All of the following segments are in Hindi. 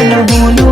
ಜ್ಞಾನವು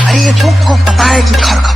अरे ये तुमको पता है कि घर का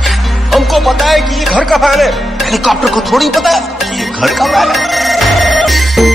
हमको पता है कि ये घर का फ़ैन है। हेलीकॉप्टर को थोड़ी पता है ये घर का फ़ैन है।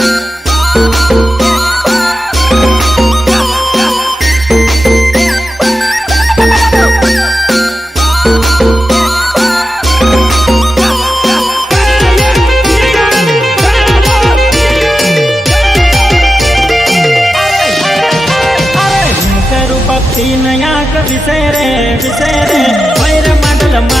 சீனையாக விசேரே விசேரே வைர மண்டலமா